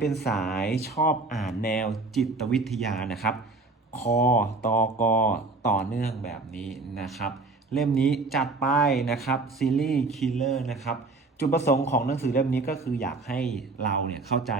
เป็นสายชอบอ่านแนวจิตวิทยานะครับ คอตอกอต่อเนื่องแบบนี้นะครับ เล่มนี้จัดไปนะครับซีรีส์คิลเลอร์นะครับ จุดประสงค์ของหนังสือเล่มนี้ก็คืออยากให้เราเนี่ยเข้าใจ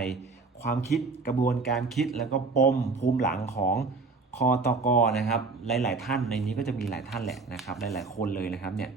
ความคิดกระบวนการคิดแล้วก็ปมภูมิหลังของคอตอกนะครับ หลาย ๆ ท่านในนี้ก็จะมีหลายท่านแหละนะครับ หลาย ๆ คนเลยนะครับเนี่ย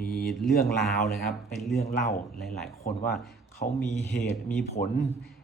มีเรื่องราวเลยครับ เป็นเรื่องเล่าหลาย ๆ คนว่าเขามีเหตุมีผล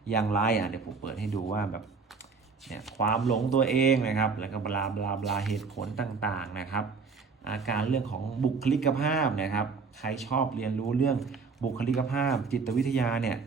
อย่างไรอะเดี๋ยวผมเปิดให้ดูว่าแบบเนี่ยความหลงตัวเองนะครับ แล้วก็บลาบลาบลาเหตุผลต่างๆนะครับ อาการเรื่องของบุคลิกภาพนะครับ ใครชอบเรียนรู้เรื่องบุคลิกภาพ จิตวิทยาเนี่ย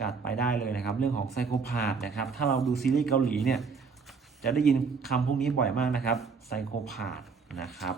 จัดไปได้เลยนะครับ เรื่องของไซโคพาธนะครับ ถ้าเราดูซีรีส์เกาหลีเนี่ยจะได้ยินคำพวกนี้บ่อยมากนะครับไซโคพาธนะครับ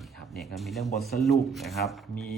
นี่ครับเนี่ยก็มีเรื่องบทสรุปนะครับ มี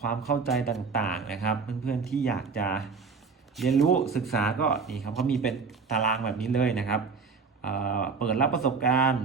ความเข้าใจต่างๆนะครับ เพื่อนๆที่อยากจะเรียนรู้ศึกษาก็นี่ครับเขามีเป็นตารางแบบนี้เลยนะครับเเปิดรับประสบการณ์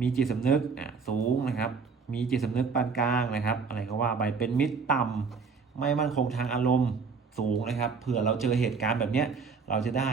มีจิตสำนึกสูงนะครับ มีจิตสำนึกปานกลางนะครับ อะไรก็ว่าไปเป็นมิตรต่ำไม่มั่นคงทางอารมณ์สูงนะครับเผื่อเราเจอเหตุการณ์แบบนี้เราจะได้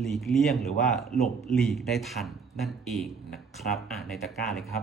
หลีกเลี่ยงหรือว่าหลบหลีกได้ทันนั่นเองนะครับอะในตะกร้าเลยครับ